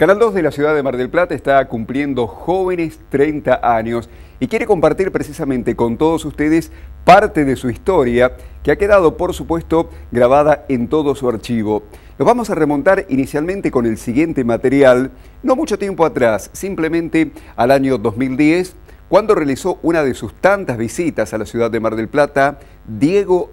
Canal 2 de la ciudad de Mar del Plata está cumpliendo jóvenes 30 años y quiere compartir precisamente con todos ustedes parte de su historia que ha quedado, por supuesto, grabada en todo su archivo. Nos vamos a remontar inicialmente con el siguiente material, no mucho tiempo atrás, simplemente al año 2010, cuando realizó una de sus tantas visitas a la ciudad de Mar del Plata, Diego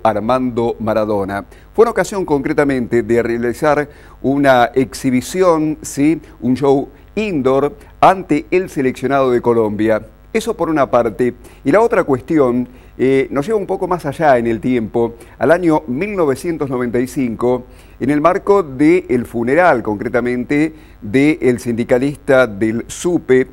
Armando Maradona. Fue una ocasión concretamente de realizar una exhibición, ¿sí? un show indoor ante el seleccionado de Colombia. Eso por una parte. Y la otra cuestión eh, nos lleva un poco más allá en el tiempo, al año 1995, en el marco del funeral, concretamente, del sindicalista del SUPE,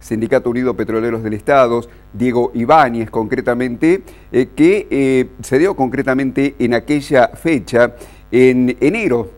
Sindicato Unido Petroleros del Estado, Diego Ibáñez, concretamente, eh, que eh, se dio concretamente en aquella fecha, en enero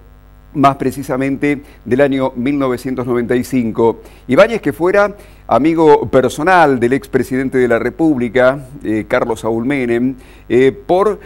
más precisamente del año 1995. Ibáñez que fuera amigo personal del expresidente de la República, eh, Carlos Saúl Menem, por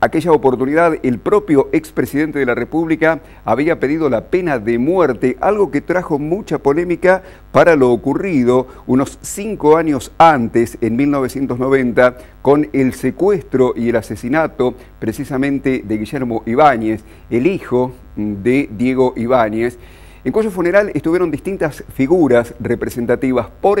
aquella oportunidad el propio expresidente de la República había pedido la pena de muerte, algo que trajo mucha polémica para lo ocurrido unos cinco años antes, en 1990, con el secuestro y el asesinato precisamente de Guillermo Ibáñez, el hijo de Diego Ibáñez, en cuyo funeral estuvieron distintas figuras representativas por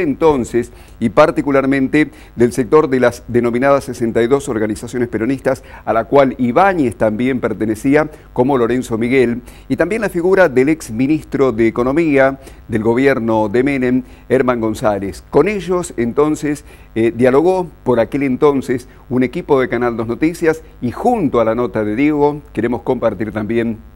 entonces y particularmente del sector de las denominadas 62 organizaciones peronistas a la cual Ibáñez también pertenecía como Lorenzo Miguel y también la figura del ex ministro de Economía del gobierno de Menem, Herman González. Con ellos entonces eh, dialogó por aquel entonces un equipo de Canal 2 Noticias y junto a la nota de Diego queremos compartir también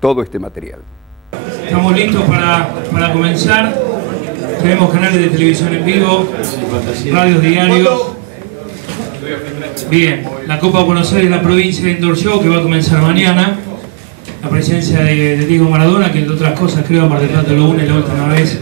todo este material. Estamos listos para, para comenzar. Tenemos canales de televisión en vivo, radios diarios. Bien, la Copa Buenos Aires, la provincia de Indoor Show, que va a comenzar mañana. La presencia de, Diego Maradona, que entre otras cosas creo Mar del Plata lo une la última vez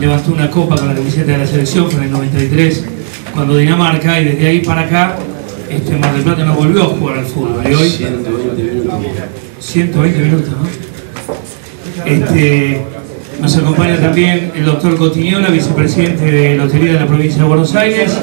levantó una copa con la camiseta de la selección, fue en el 93, cuando Dinamarca, y desde ahí para acá, este Mar del Plata no volvió a jugar al fútbol. Y hoy, 120 minutos, ¿no? Este, nos acompaña también el doctor Cotiñola, vicepresidente de Lotería de la provincia de Buenos Aires,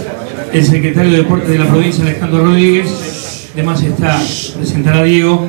el secretario de Deportes de la provincia, Alejandro Rodríguez. Además está, presentar a Diego.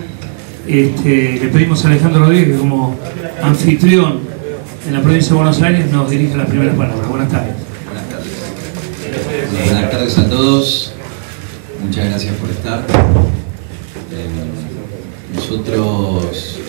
Este, le pedimos a Alejandro Rodríguez como anfitrión en la provincia de Buenos Aires nos dirija las primeras palabras. Buenas tardes. Buenas tardes a todos. Muchas gracias por estar. Eh, nosotros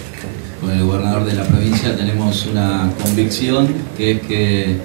con el gobernador de la provincia tenemos una convicción que es que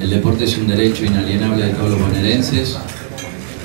el deporte es un derecho inalienable de todos los bonaerenses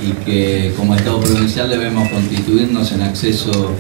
y que como Estado provincial debemos constituirnos en acceso,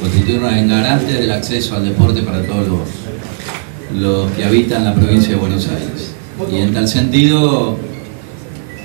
constituirnos en garantes del acceso al deporte para todos los, los que habitan la provincia de Buenos Aires. Y en tal sentido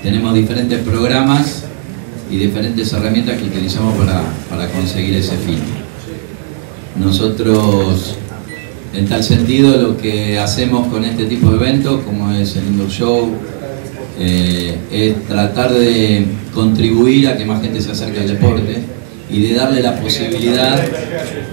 tenemos diferentes programas y diferentes herramientas que utilizamos para, para conseguir ese fin. Nosotros en tal sentido, lo que hacemos con este tipo de eventos, como es el Indoor Show, eh, es tratar de contribuir a que más gente se acerque al deporte y de darle la posibilidad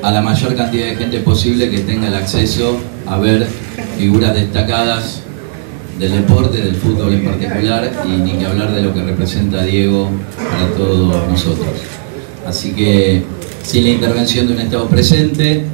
a la mayor cantidad de gente posible que tenga el acceso a ver figuras destacadas del deporte, del fútbol en particular, y ni hablar de lo que representa Diego para todos nosotros. Así que, sin la intervención de un Estado presente,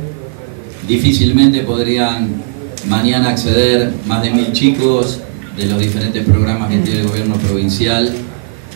difícilmente podrían mañana acceder más de mil chicos de los diferentes programas que tiene el gobierno provincial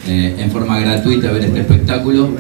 eh, en forma gratuita a ver este espectáculo.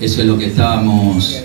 Eso es lo que estábamos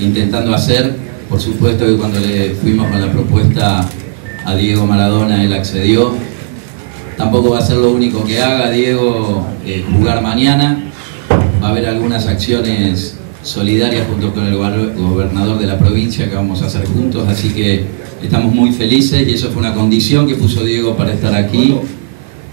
intentando hacer. Por supuesto que cuando le fuimos con la propuesta a Diego Maradona, él accedió. Tampoco va a ser lo único que haga Diego eh, jugar mañana. Va a haber algunas acciones solidaria junto con el gobernador de la provincia que vamos a hacer juntos, así que estamos muy felices y eso fue una condición que puso Diego para estar aquí.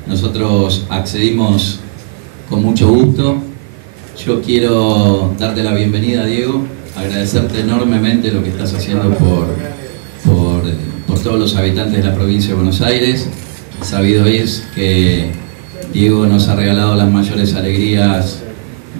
Nosotros accedimos con mucho gusto. Yo quiero darte la bienvenida, Diego, agradecerte enormemente lo que estás haciendo por, por, por todos los habitantes de la provincia de Buenos Aires. Sabido es que Diego nos ha regalado las mayores alegrías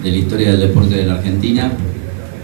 de la historia del deporte de la Argentina,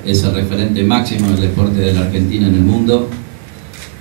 es el referente máximo del deporte de la Argentina en el mundo.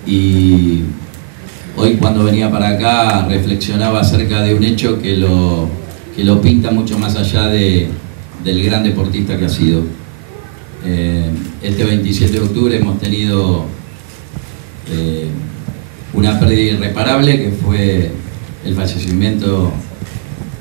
Y hoy cuando venía para acá reflexionaba acerca de un hecho que lo, que lo pinta mucho más allá de, del gran deportista que ha sido. Eh, este 27 de octubre hemos tenido eh, una pérdida irreparable que fue el fallecimiento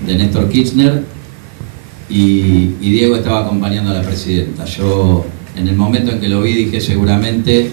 de Néstor Kirchner y, y Diego estaba acompañando a la presidenta. Yo en el momento en que lo vi dije seguramente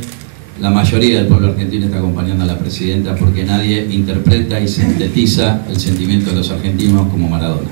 la mayoría del pueblo argentino está acompañando a la presidenta porque nadie interpreta y sintetiza el sentimiento de los argentinos como Maradona.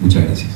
Muchas gracias.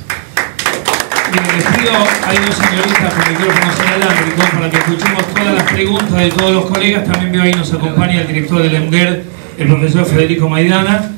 Bien, les pido, hay dos señoritas con micrófonos inalámbricos para que escuchemos todas las preguntas de todos los colegas. También veo ahí nos acompaña el director del EMDER, el profesor Federico Maidana.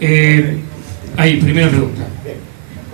Eh, ahí, primera pregunta.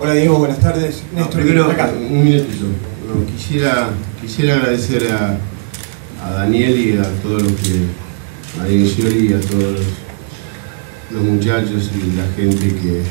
Hola Diego, buenas tardes. Néstor, Primero, acá. un minutito. No, quisiera, quisiera agradecer a, a Daniel y a todos los que, a Diego y a todos los, los muchachos y la gente que,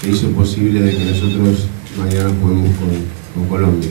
que hizo posible de que nosotros mañana juguemos con, con Colombia.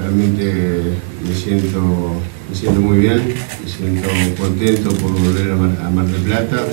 Realmente me siento, me siento muy bien, me siento contento por volver a Mar, a Mar del Plata.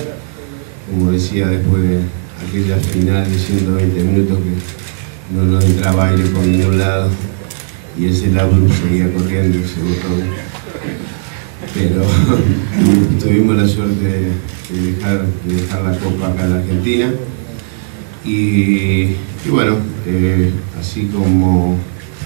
Como decía después de aquella final de 120 minutos que no nos entraba aire por ningún lado y ese lado seguía corriendo ese botón. Pero tuvimos la suerte de dejar, de dejar la copa acá en la Argentina. Y, y bueno, eh, así como,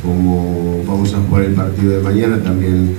como vamos a jugar el partido de mañana, también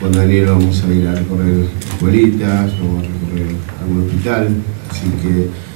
con Daniel vamos a ir a recorrer escuelitas, vamos a recorrer algún hospital, así que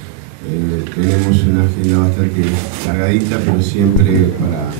eh, tenemos una agenda bastante cargadita, pero siempre para,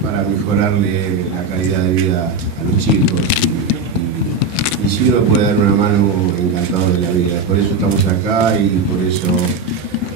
para mejorarle la calidad de vida a los chicos. Y, y, si uno puede dar una mano, encantado de la vida. Por eso estamos acá y por eso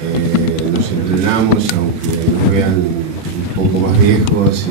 eh, nos entrenamos, aunque nos vean un poco más viejos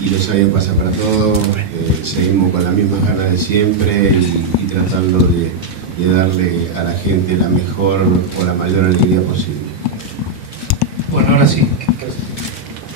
y, y, los años pasan para todos. Eh, seguimos con las mismas ganas de siempre y tratando de, de darle a la gente la mejor o la mayor alegría posible. Bueno, ahora sí.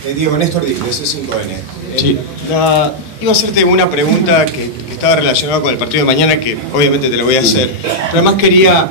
Eh, Diego, Néstor de C5N. Eh, Sí. la- iba a hacerte una pregunta que, que estaba relacionada con el partido de mañana, que obviamente te lo voy a hacer. Pero además quería.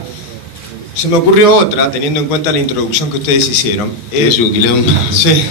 Se me ocurrió otra, teniendo en cuenta la introducción que ustedes hicieron. Eh, Es un quilombo. Sí.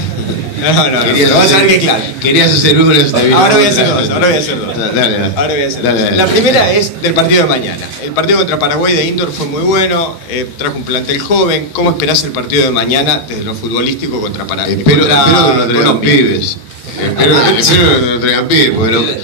No, no, no. Querías Lo vas a ver hacer- que claro. Querías hacer uno Ahora voy a hacer dos, ahora voy a hacer dos. Dale, dale. Ahora voy a hacer Dale, dos. dale. La primera es del partido de mañana. El partido contra Paraguay de Indoor fue muy bueno, eh, trajo un plantel joven. ¿Cómo esperás el partido de mañana desde lo futbolístico contra Paraguay? Espero, contra espero que no traigan pibes. Espero, espero que no traigan pibes, porque lo, eh,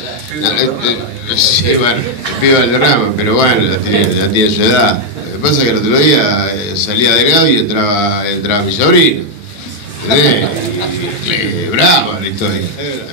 eh, sí, bueno, el pibe Valderrama, pero bueno, ya tiene, ya tiene su edad. Que pasa es que el otro día eh, salía Delgado y entraba, entraba mi sobrino. Eh, brava la historia,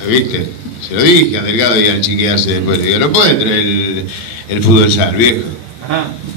¿viste? Se lo dije a Delgado y al chiquearse después. Le digo, no puede entrar el, el fútbol sal, viejo.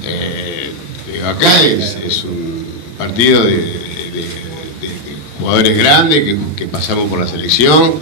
Eh, digo, acá es, es un partido de, de- de- de jugadores grandes que, que pasamos por la selección,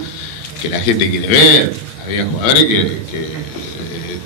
que la gente quiere ver. Había jugadores que, que,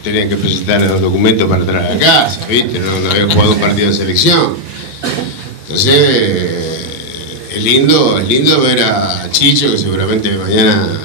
tenían que presentar los documentos para entrar a la casa, ¿viste? No, habían jugado un partido de selección. Entonces, eh, es lindo, es lindo ver a Chicho, que seguramente mañana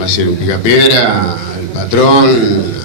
va a ser un picapiedra, al patrón,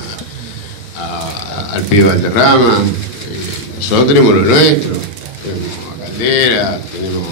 al pibe Valderrama. Eh, nosotros tenemos lo nuestro, tenemos a Caldera, tenemos,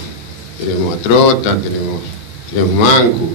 tenemos a Trota, tenemos, tenemos Mancu,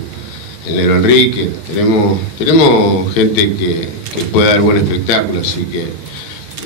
el Negro Enrique, tenemos, tenemos gente que, que puede dar buen espectáculo, así que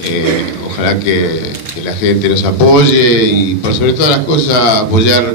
eh, ojalá que, la gente nos apoye y por sobre todas las cosas apoyar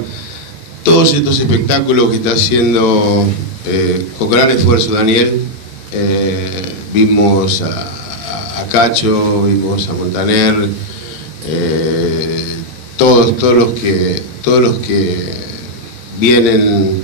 todos estos espectáculos que está haciendo eh, con gran esfuerzo Daniel. Eh, vimos a, a- Cacho, vimos a Montaner, todos, todos los que todos los que vienen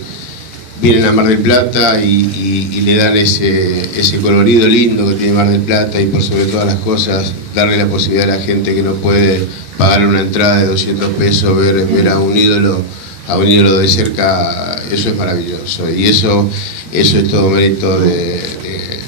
vienen a Mar del Plata y, le dan ese, ese colorido lindo que tiene Mar del Plata y por sobre todas las cosas darle la posibilidad a la gente que no puede pagar una entrada de 200 pesos, ver, ver a un ídolo a un ídolo de cerca, eso es maravilloso y eso, eso es todo mérito de,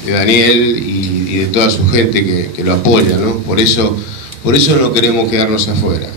Daniel y, de toda su gente que, lo apoya, ¿no? Por eso, por eso no queremos quedarnos afuera.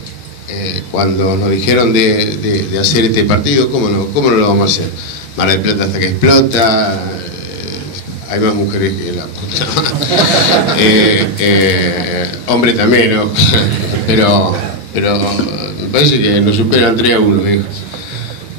Eh, cuando nos dijeron de, de- de hacer este partido, ¿cómo no, ¿cómo no lo vamos a hacer? Mar del Plata hasta que explota, eh, hay más mujeres que la puta. eh, eh, hombre también, ¿no? pero, pero me parece que nos superan 3 a 1, viejo.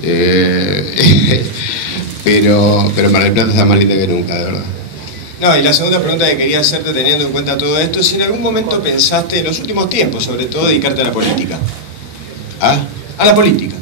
Eh, pero, pero Mar del Plata está más linda que nunca, de verdad. No, y la segunda pregunta que quería hacerte teniendo en cuenta todo esto, si en algún momento pensaste, en los últimos tiempos sobre todo, dedicarte a la política. ¿Ah? A la política.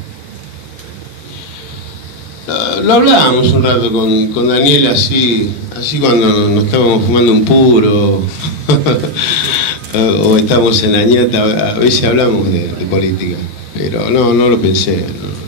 Lo, lo hablábamos un rato con, con Daniel así, así cuando nos estábamos fumando un puro o estábamos en la ñata, a veces hablamos de, política, pero no, no lo pensé,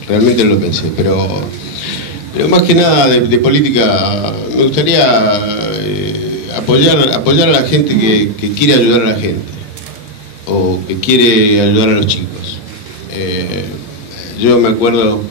realmente no lo pensé, pero, pero más que nada de, política me gustaría eh, apoyar, apoyar a la gente que, que quiere ayudar a la gente o que quiere ayudar a los chicos. Eh, yo me acuerdo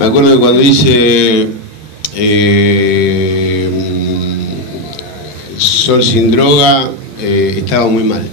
me acuerdo que cuando hice eh, Sol sin droga, eh, estaba muy mal.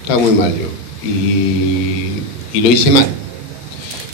Estaba muy mal yo. Y, lo hice mal.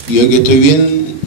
Y hoy que estoy bien,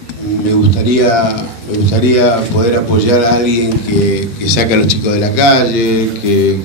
me gustaría, me gustaría poder apoyar a alguien que, que saque a los chicos de la calle, que,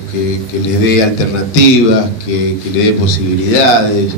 les dé alternativas, que, que le dé posibilidades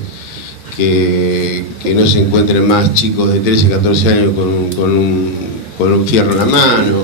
que, no se encuentren más chicos de 13, 14 años con, un, con un, fierro en la mano.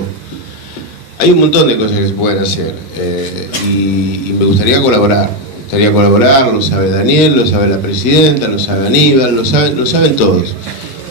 Hay un montón de cosas que se pueden hacer eh, y, me gustaría colaborar. Me gustaría colaborar, lo sabe Daniel, lo sabe la presidenta, lo sabe Aníbal, lo saben, lo saben todos.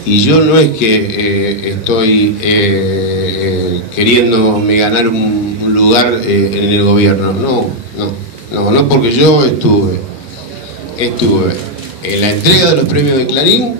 Y yo no es que eh, estoy eh, queriéndome ganar un lugar en el gobierno, no, no, no, no porque yo estuve, estuve en la entrega de los premios de Clarín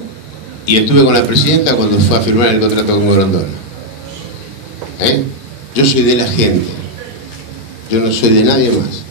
y estuve con la presidenta cuando fue a firmar el contrato con Grondona. ¿Eh? Yo soy de la gente, yo no soy de nadie más.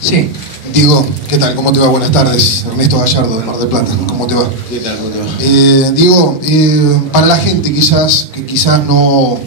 Sí. Digo, ¿qué tal? ¿Cómo te va? Buenas tardes. Ernesto Gallardo de Mar del Plata. ¿Cómo te va? ¿Qué tal? ¿Cómo te va? Eh, digo, eh, para la gente quizás que quizás no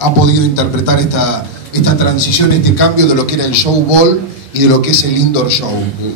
ha podido interpretar esta, esta transición, este cambio de lo que era el show ball y de lo que es el indoor show.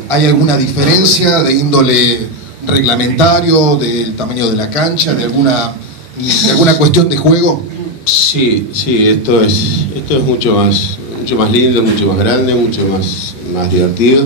¿Hay alguna diferencia de índole reglamentario, del tamaño de la cancha, de alguna, de alguna cuestión de juego? Sí, sí, esto es, esto es mucho más, mucho más lindo, mucho más grande, mucho más, más divertido.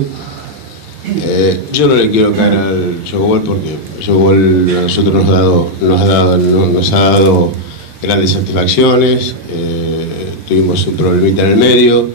Eh, yo no le quiero caer al Showball porque el Showball a nosotros nos ha dado, nos ha dado, nos ha dado grandes satisfacciones, eh, tuvimos un problemita en el medio,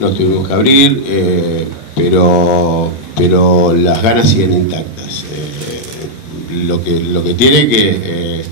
nos tuvimos que abrir, eh, pero, pero las ganas siguen intactas. Eh, lo, que, lo que tiene que eh,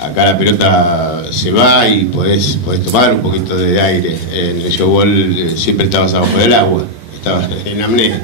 acá la pelota se va y podés, podés tomar un poquito de aire. En el showball siempre estabas abajo del agua, estabas en apnea.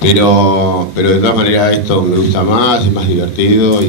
Pero, pero de todas maneras esto me gusta más, es más divertido y,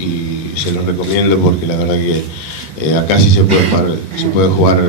y se lo recomiendo porque la verdad que acá sí se puede jugar, se puede jugar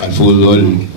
al fútbol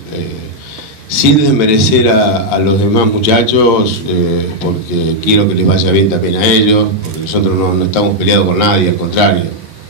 sin desmerecer a, a, los demás muchachos, eh, porque quiero que les vaya bien también a ellos, porque nosotros no, estamos peleados con nadie, al contrario,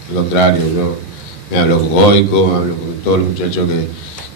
al contrario, yo me hablo con Goico, me hablo con todos los muchachos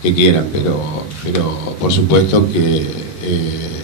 que, quieran, pero, pero por supuesto que eh,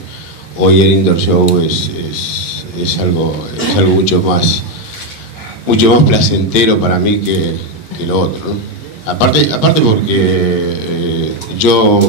hoy el indoor show es, es, es, algo, es algo mucho más mucho más placentero para mí que, que lo otro. Aparte, aparte porque eh, yo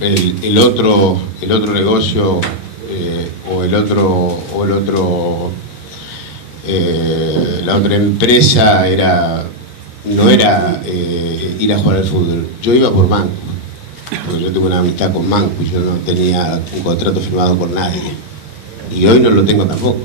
el, otro el otro negocio eh, o el otro o el otro eh, la otra empresa era no era eh, ir a jugar al fútbol. Yo iba por Manco, porque yo tuve una amistad con Manco y yo no tenía un contrato firmado por nadie. Y hoy no lo tengo tampoco.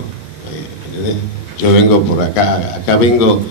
Yo vengo por acá, acá vengo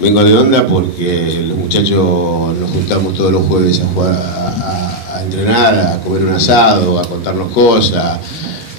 vengo de onda porque los muchachos nos juntamos todos los jueves a jugar, a entrenar, a comer un asado, a contarnos cosas,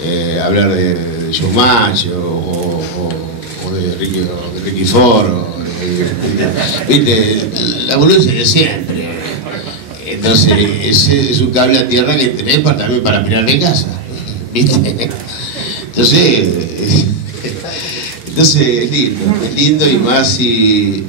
eh, a hablar de, de o, de Ricky, o de Ricky Ford, o, viste, la voluntad de siempre. Entonces, ese es un cable a tierra que tenés para, también para mirar de casa, ¿viste? Entonces, entonces es lindo, es lindo y más si,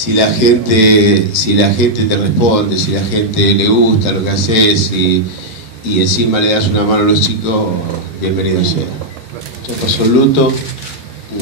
si la gente, si la gente te responde, si la gente le gusta lo que haces y, y encima le das una mano a los chicos, bienvenido sea. Yo paso el luto,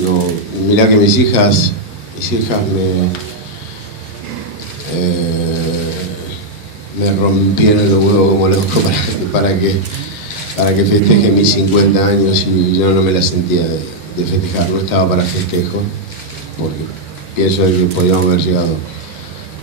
no, mirá que mis hijas, mis hijas me, eh, me rompieron los huevos como loco para, para, que, para que festeje mis 50 años y yo no me la sentía de, de festejar, no estaba para festejo, porque pienso que podíamos haber llegado,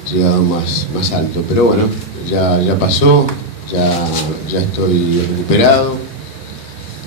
llegado más, más alto. Pero bueno, ya, ya pasó, ya, ya estoy recuperado,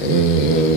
eh,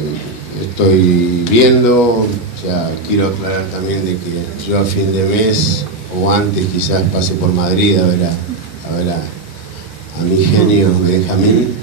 estoy viendo, sea, quiero aclarar también de que yo a fin de mes o antes quizás pase por Madrid a ver a, ver a mi genio Benjamín.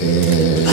Eh,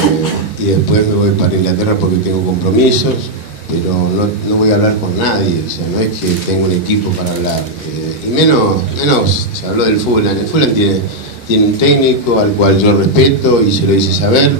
y después me voy para Inglaterra porque tengo compromisos, pero no, no, voy a hablar con nadie, o sea, no es que tengo un equipo para hablar, eh, y menos, menos se habló del fútbol, el fútbol tiene, tiene un técnico al cual yo respeto y se lo hice saber,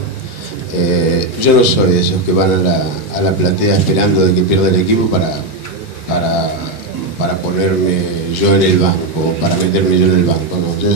eh, yo no soy de esos que van a la, a la, platea esperando de que pierda el equipo para, para, para ponerme yo en el banco, para meterme yo en el banco, no. Yo,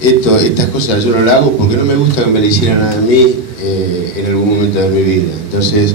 esto, estas cosas yo no las hago porque no me gusta que me lo hicieran a mí eh, en algún momento de mi vida. Entonces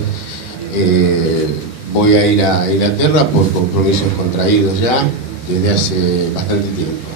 eh, voy a ir a Inglaterra por compromisos contraídos ya desde hace bastante tiempo.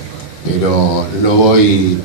Pero no voy,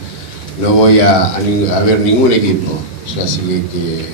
no voy a, ver ningún equipo. Ya así que,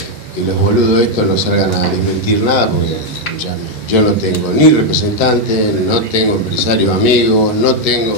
los boludos estos no salgan a desmentir nada porque ya, yo no tengo ni representante, no tengo empresarios amigos, no tengo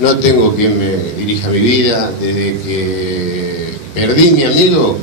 no tengo quien me dirija mi vida, desde que perdí mi amigo,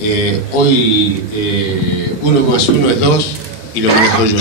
eh, hoy eh, uno más uno es dos y lo manejo yo,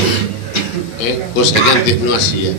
¿eh? cosa que antes no hacía.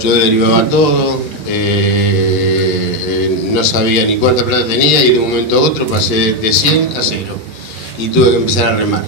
Yo derivaba todo, eh, no sabía ni cuánta plata tenía y de un momento a otro pasé de 100 a 0 y tuve que empezar a remar.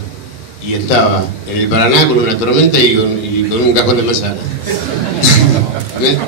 Y estaba en el Paraná con una tormenta y con, un cajón de manzana. Eh,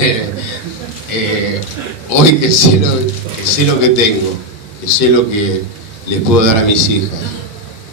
eh, hoy que sé, lo, que sé lo que tengo, que sé lo que le puedo dar a mis hijas,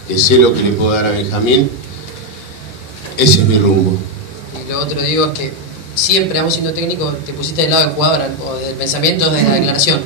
que sé lo que le puedo dar a Benjamín, ese es mi rumbo. Y lo otro digo es que siempre, vamos siendo técnico, te pusiste del lado del jugador o del pensamiento de la declaración.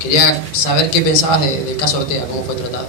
Quería saber qué pensabas de, del caso Ortega, cómo fue tratado.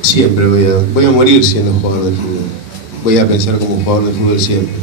Siempre voy a, voy a morir siendo jugador de fútbol. Voy a pensar como jugador de fútbol siempre.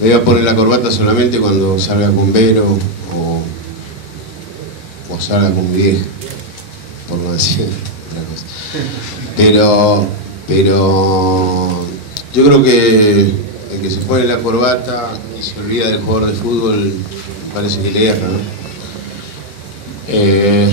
Me voy a poner la corbata solamente cuando salga con Vero salga con mi vieja, por no decir otra cosa. Pero, pero yo creo que el que se pone la corbata y se olvida del jugador de fútbol, parece que le erra, ¿no? Eh,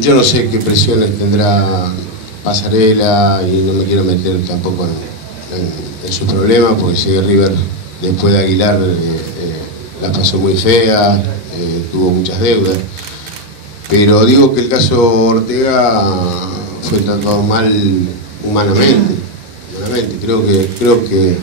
yo no sé qué presiones tendrá Pasarela y no me quiero meter tampoco en, en, en sus problemas porque sigue River después de Aguilar eh, eh, la pasó muy fea, tuvo muchas deudas. Pero digo que el caso Ortega fue tratado mal humanamente. humanamente. Creo, que, creo que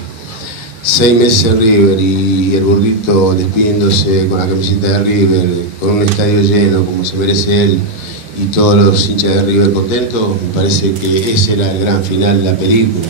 seis meses en River y el burrito despidiéndose con la camiseta de River, con un estadio lleno como se merece él y todos los hinchas de River contentos, me parece que ese era el gran final de la película.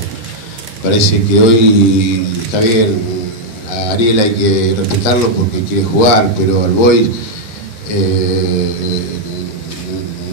Parece que hoy está bien, a Ariel hay que respetarlo porque quiere jugar, pero al Boy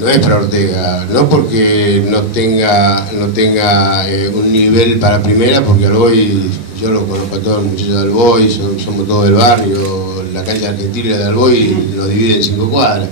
no es para Ortega, no porque no tenga, no tenga eh, un nivel para primera, porque al Boy yo lo conozco a todos los muchachos del Boy, son, somos todos del barrio, la calle argentina del Boy nos divide en cinco cuadras,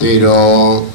pero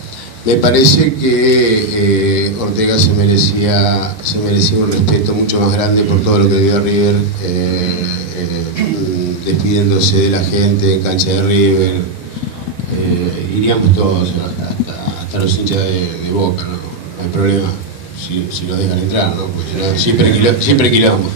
me parece que eh, Ortega se merecía, se merecía un respeto mucho más grande por todo lo que dio a River, eh, eh, despidiéndose de la gente en cancha de River. Eh, iríamos todos, hasta, los hinchas de, Boca, ¿no? hay problema, si, si lo dejan entrar, ¿no? Siempre, quilombo.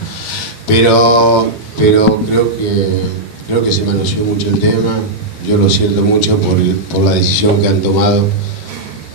Pero, pero creo, que, creo que se manoseó mucho el tema, yo lo siento mucho por, por la decisión que han tomado.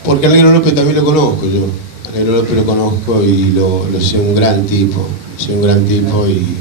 Porque a López también lo conozco yo. A López lo conozco y lo, lo sé un gran tipo. Sé un gran tipo y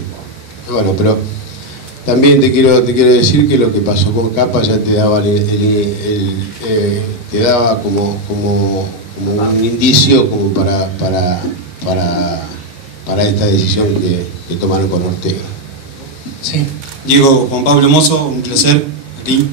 bueno, pero también te quiero, te quiero decir que lo que pasó con Capa ya te daba el, el, el, eh, te daba como, como, como, un indicio como para, para, para, para esta decisión que, que tomaron con Ortega. Sí. Diego Juan Pablo Mozo, un placer aquí.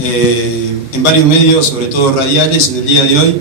Eh, en varios medios, sobre todo radiales, en el día de hoy,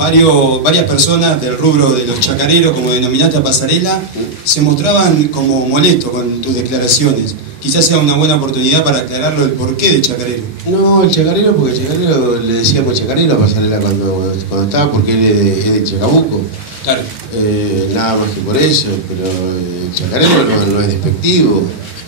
varios, varias personas del rubro de los chacareros, como denominaste a pasarela, se mostraban como molestos con tus declaraciones. Quizás sea una buena oportunidad para aclararlo el porqué de chacarero. No, el chacarero, porque el chacarero le decíamos chacarero a pasarela cuando, cuando estaba, porque él es de, Chacabuco. Claro. Eh, nada más que por eso, pero el chacarero no, es despectivo,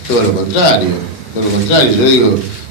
todo lo contrario, todo lo contrario. Yo digo,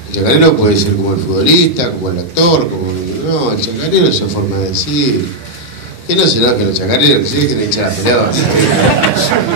el chacarero puede ser como el futbolista, como el actor, como no, el chacarero es su forma de decir. Que no se enojen los chacareros, que se dejen echar la pelota.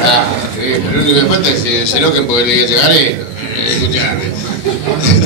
Ah, pero lo único que falta es que se enojen porque le diga chacarero. Escuchame.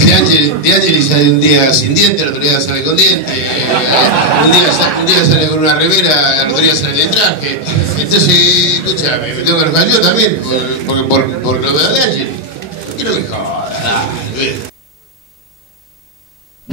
De Angeli sale un día sin diente, el otro día sale con diente. Un día, un día sale con una remera, el otro día sale en traje. Entonces, escúchame, me tengo que enojar yo también por, por, por, lo de Angeli. Que no me jodas,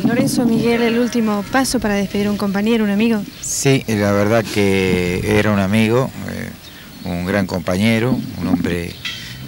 Lorenzo Miguel, el último paso para despedir a un compañero, un amigo. Sí, la verdad que era un amigo, eh, un gran compañero, un hombre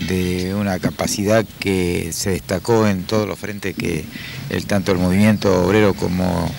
de una capacidad que se destacó en todos los frentes que el, tanto el movimiento obrero como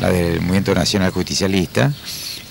la del movimiento nacional justicialista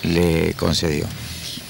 le concedió.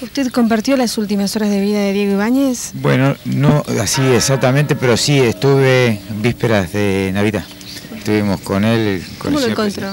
¿Usted compartió las últimas horas de vida de Diego Ibáñez? Bueno, no así exactamente, pero sí estuve vísperas de Navidad estuvimos con él. ¿Cómo lo encontró?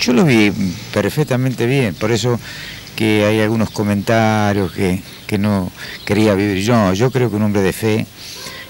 Yo lo vi perfectamente bien, por eso que hay algunos comentarios que, no quería vivir yo. Yo creo que un hombre de fe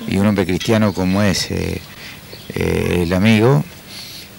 y un hombre cristiano como es eh, eh, el amigo,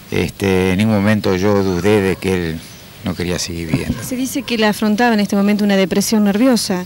este, en ningún momento yo dudé de que él no quería seguir viviendo. Se dice que le afrontaba en este momento una depresión nerviosa.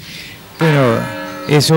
Bueno, eso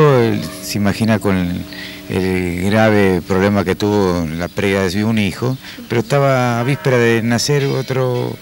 se imagina con el grave problema que tuvo la pérdida de un hijo, pero estaba a víspera de nacer otro,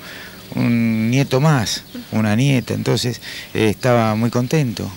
un nieto más, una nieta, entonces eh, estaba muy contento.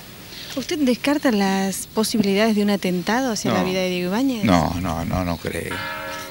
¿Usted descarta las posibilidades de un atentado hacia la vida de Diego Ibáñez? No, no, no, no creo.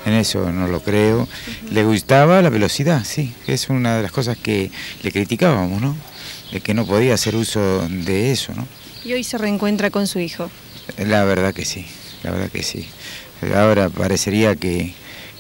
En eso no lo creo. Le gustaba la velocidad, sí, es una de las cosas que le criticábamos, ¿no? De que no podía hacer uso de eso, ¿no? Y hoy se reencuentra con su hijo. La verdad que sí la verdad que sí. Ahora parecería que,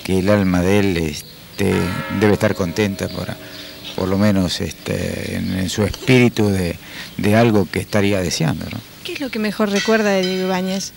el alma de él este, debe estar contenta por, por lo menos este, en, su espíritu de, algo que estaría deseando. ¿no? ¿Qué es lo que mejor recuerda de Diego Ibáñez?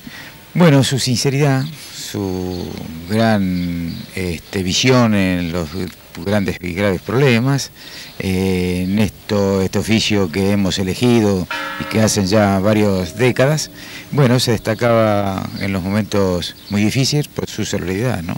Bueno, su sinceridad, su gran este, visión en los grandes y graves problemas, eh, en esto, este oficio que hemos elegido y que hacen ya varias décadas, bueno, se destacaba en los momentos muy difíciles por su solidaridad, ¿no?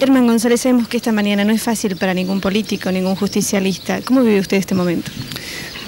Herman González, sabemos que esta mañana no es fácil para ningún político, ningún justicialista. ¿Cómo vive usted este momento?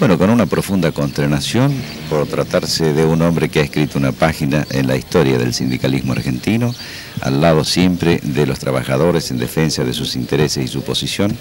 Bueno, con una profunda consternación por tratarse de un hombre que ha escrito una página en la historia del sindicalismo argentino, al lado siempre de los trabajadores en defensa de sus intereses y su posición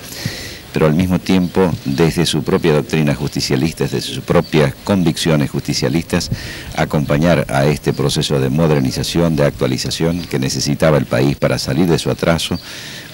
pero al mismo tiempo desde su propia doctrina justicialista, desde sus propias convicciones justicialistas, acompañar a este proceso de modernización, de actualización que necesitaba el país para salir de su atraso,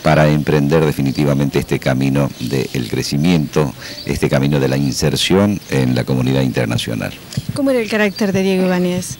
para emprender definitivamente este camino del crecimiento, este camino de la inserción en la comunidad internacional. ¿Cómo era el carácter de Diego Ibáñez?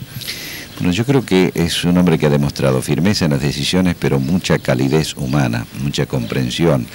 Bueno, yo creo que es un hombre que ha demostrado firmeza en las decisiones, pero mucha calidez humana, mucha comprensión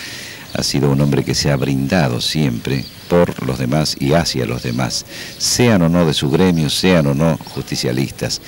ha sido un hombre que se ha brindado siempre por los demás y hacia los demás, sean o no de su gremio, sean o no justicialistas.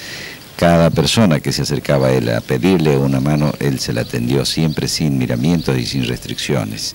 Cada persona que se acercaba a él a pedirle una mano, él se la atendió siempre sin miramientos y sin restricciones.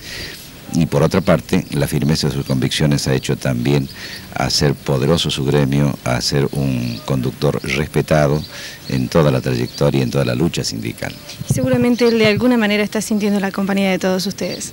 Y por otra parte, la firmeza de sus convicciones ha hecho también a ser poderoso su gremio, a ser un conductor respetado en toda la trayectoria y en toda la lucha sindical. Seguramente él de alguna manera está sintiendo la compañía de todos ustedes.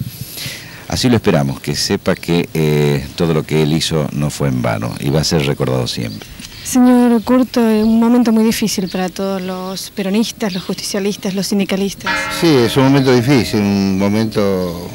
Así lo esperamos, que sepa que eh, todo lo que él hizo no fue en vano y va a ser recordado siempre. Señor Curto, un momento muy difícil para todos los peronistas, los justicialistas, los sindicalistas. Sí, es un momento difícil, un momento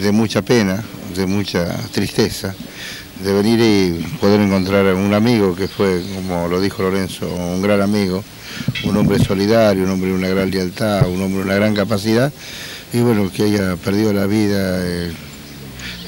de mucha pena, de mucha tristeza, de venir y poder encontrar a un amigo que fue, como lo dijo Lorenzo, un gran amigo, un hombre solidario, un hombre de una gran lealtad, un hombre de una gran capacidad, y bueno, que haya perdido la vida eh,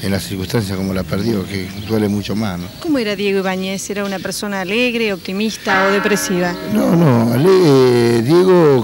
en las circunstancias como la perdió, que duele mucho más. ¿no? ¿Cómo era Diego Ibáñez? ¿Era una persona alegre, optimista o depresiva? No, no, eh, Diego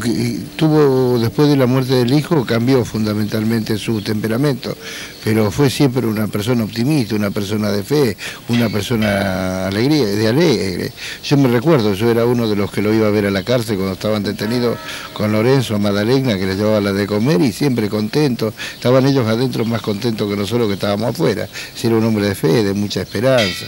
tuvo después de la muerte del hijo cambió fundamentalmente su temperamento, pero fue siempre una persona optimista, una persona de fe, una persona alegría, de alegre. Yo me recuerdo, yo era uno de los que lo iba a ver a la cárcel cuando estaban detenidos con Lorenzo, a Madalena, que les llevaba la de comer y siempre contento. Estaban ellos adentro más contentos que nosotros que estábamos afuera. era un hombre de fe, de mucha esperanza.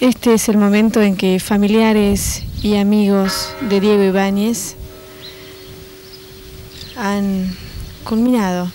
Este es el momento en que familiares y amigos de Diego Ibáñez han culminado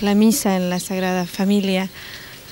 la misa en la Sagrada Familia,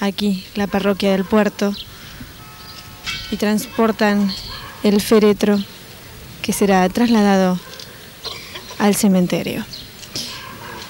aquí, la parroquia del puerto, y transportan el féretro que será trasladado al cementerio.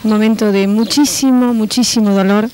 Un momento de muchísimo, muchísimo dolor,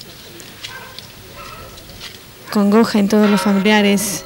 congoja en todos los familiares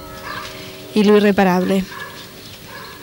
y lo irreparable.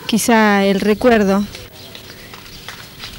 Quizá el recuerdo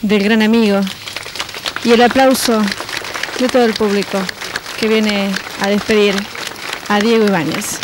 del gran amigo y el aplauso de todo el público que viene a despedir a Diego Ibáñez.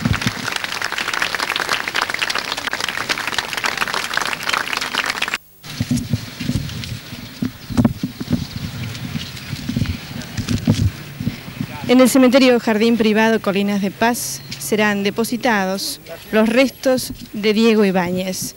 En el cementerio Jardín Privado Colinas de Paz serán depositados los restos de Diego Ibáñez.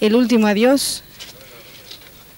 El último adiós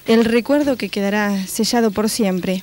el recuerdo que quedará sellado por siempre.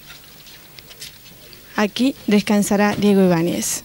Aquí descansará Diego Ibáñez.